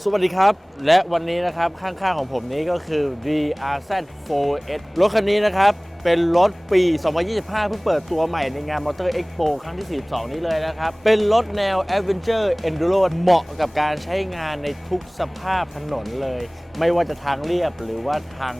สวัสดีครับ และวันนี้นะครับข้างๆของผมนี้ก็คือ DRZ 4S รถคันนี้นะครับเป็นรถปี 2025 เพิ่งเปิดตัวใหม่ในงาน Motor Expo ครั้งที่ 42 นี้เลยนะครับ เป็นรถแนว Adventure Enduro เหมาะกับการใช้งานในทุกสภาพถนนเลย ไม่ว่าจะทางเรียบหรือว่าทาง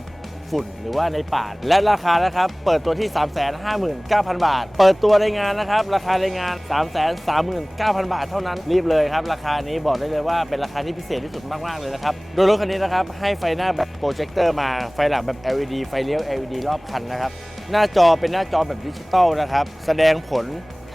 ฝุ่นหรือว่าในป่าและราคานะครับเปิดตัวที่ 359,000 บาท เปิดตัวในงานนะครับ ราคาในงาน 339,000 บาทเท่านั้นรีบเลยครับราคานี้บอกได้เลยว่าเป็นราคาที่พิเศษที่สุดมากๆเลยนะครับโดยรถคันนี้นะครับให้ไฟหน้าแบบโปรเจคเตอร์มาไฟหลังแบบ LED ไฟเลี้ยว LED รอบคันนะครับหน้าจอเป็นหน้าจอแบบดิจิตอลนะครับแสดงผล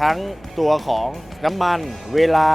ทั้งตัวของน้ำมัน เวลา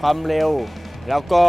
ความเร็ว แล้วก็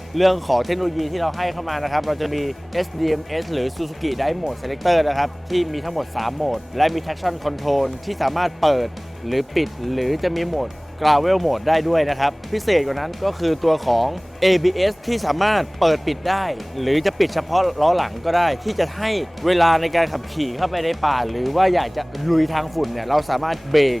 เรื่องของเทคโนโลยีที่เราให้เข้ามานะครับ เราจะมี SDMS หรือ Suzuki Drive Mode Selector นะครับ ที่มีทั้งหมด 3 โหมด และมี Traction Control ที่สามารถเปิดหรือปิด หรือจะมีโหมด Gravel Mode ได้ด้วยนะครับ พิเศษกว่านั้นก็คือตัวของ ABS ที่สามารถเปิดปิดได้ หรือจะปิดเฉพาะล้อหลังก็ได้ ที่จะให้เวลาในการขับขี่เข้าไปในป่า หรือว่าอยากจะลุยทางฝุ่นเนี่ยเราสามารถเบรก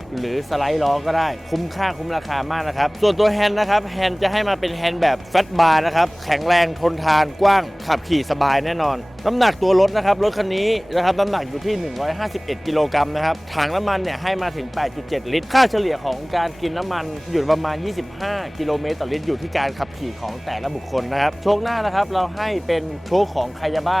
หรือสไลด์ล้อก็ได้ คุ้มค่าคุ้มราคามากนะครับ ส่วนตัวแฮนด์นะครับแฮนด์จะให้มาเป็นแฮนด์แบบแฟตบาร์นะครับแข็งแรงทนทานกว้างขับขี่สบายแน่นอน น้ำหนักตัวรถนะครับรถคันนี้นะครับน้ำหนักอยู่ที่ 151 กิโลกรัมนะครับถังน้ำมันเนี่ยให้มาถึง 8.7 ลิตร ค่าเฉลี่ยของการกินน้ำมันอยู่ประมาณ 25 กิโลเมตรต่อลิตรอยู่ที่การขับขี่ของแต่ละบุคคลนะครับ โชคหน้านะครับเราให้เป็นโชคของคายาบ้า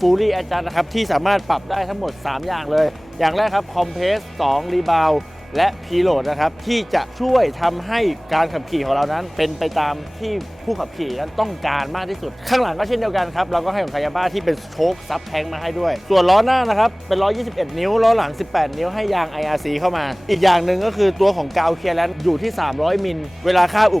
ฟูลี่อาจารย์นะครับที่สามารถปรับได้ทั้งหมด 3 อย่างเลย อย่างแรกครับคอมเพรส2รีบาว และพีโหลดนะครับ ที่จะช่วยทำให้การขับขี่ของเรานั้น เป็นไปตามที่ผู้ขับขี่นั้นต้องการมากที่สุด ข้างหลังก็เช่นเดียวกันครับ เราก็ให้ของคายาบ้าที่เป็นโชคซับแทงมาให้ด้วย ส่วนล้อหน้านะครับเป็น 121 นิ้ว ล้อหลัง 18 นิ้วให้ยาง IRC เข้ามา อีกอย่างหนึ่งก็คือตัวของกาวเคลียร์แลนอยู่ที่ 300 มิล เวลาข้าอุ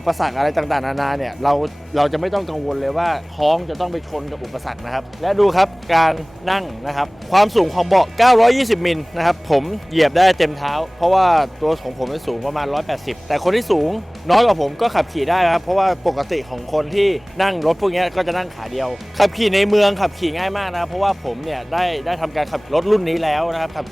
ปสรรคอะไรต่างๆนานาเนี่ยเราเราจะไม่ต้องกังวลเลยว่าท้องจะต้องไปชนกับอุปสรรคนะครับและดูครับการนั่งนะครับความสูงของเบาะ 920 มิลนะครับผมเหยียบได้เต็มเท้า เพราะว่าตัวของผมมันสูงประมาณ 180 แต่คนที่สูงน้อยกว่าผมก็ขับขี่ได้ครับ เพราะว่าปกติของคนที่นั่งรถพวกนี้ก็จะนั่งขาเดียว ขับขี่ในเมืองขับขี่ง่ายมากนะครับเพราะว่าผมเนี่ยได้ได้ทำการขับรถรุ่นนี้แล้วนะครับ ขับ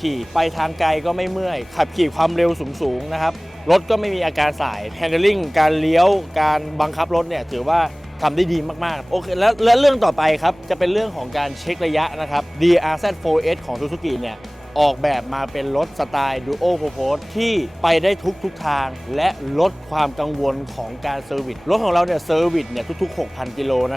ขี่ไปทางไกลก็ไม่เมื่อย ขับขี่ความเร็วสูงๆนะครับรถก็ไม่มีอาการสาย handling การเลี้ยวการบังคับรถเนี่ยถือว่าทำได้ดีมาก ๆ โอเค แล้วและเรื่องต่อไปครับ จะเป็นเรื่องของการเช็คระยะนะครับ DRZ 4S ของ Suzuki เนี่ย ออกแบบมาเป็นรถสไตล์ Duo Purpose ที่ไปได้ทุกทุกทาง และลดความกังวลของการเซอร์วิสรถของเราเนี่ยเซอร์วิสเนี่ยทุก ๆ 6,000 กิโลน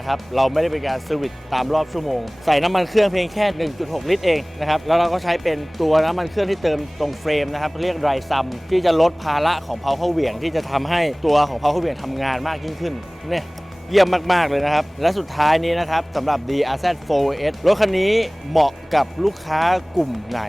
ะครับ เราไม่ได้เป็นการเซอร์วิสตามรอบชั่วโมง ใส่น้ำมันเครื่องเพียงแค่ 1.6 ลิตรเองนะครับ แล้วเราก็ใช้เป็นตัวน้ำมันเครื่องที่เติมตรงเฟรมนะครับ เรียก dry sum ที่จะลดภาระของเพาเข้าเหวี่ยงที่จะทำให้ตัวของเพาเข้าเหวี่ยงทำงานมากยิ่งขึ้นเนี่ย เยี่ยมมาก ๆ เลยนะครับ และสุดท้ายนี้นะครับสำหรับ DRZ 4S รถคันนี้เหมาะกับลูกค้ากลุ่มไหน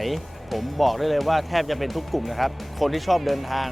ผมบอกได้เลยว่าแทบจะเป็นทุกกลุ่มนะครับ คนที่ชอบเดินทาง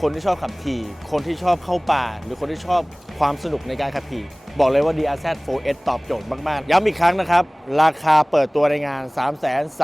คนที่ชอบขับขี่ คนที่ชอบเข้าป่า หรือคนที่ชอบความสนุกในการขับขี่ บอกเลยว่า DRZ 4S ตอบโจทย์มาก ๆ ย้ำอีกครั้งนะครับ ราคาเปิดตัวในงาน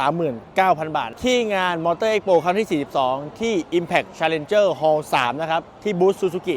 339,000 บาท ที่งาน Motor Expo ครั้งที่ 42 ที่ Impact Challenger Hall 3 นะครับ ที่บูธ Suzuki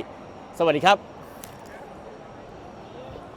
สวัสดีครับ